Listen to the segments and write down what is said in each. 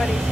París.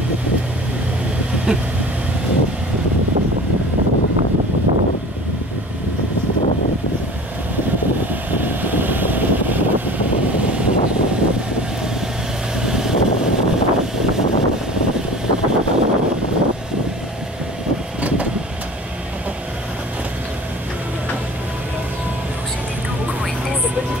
こ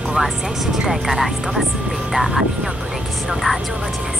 こは戦士時代から人が住んでいたアビニョンの歴史の誕生の地です。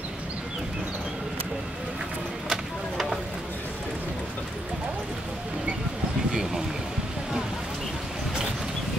こ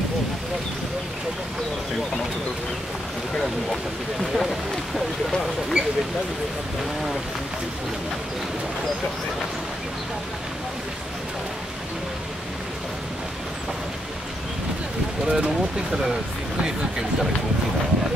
れ登ってきたら低い風景見たら気持ちいいな。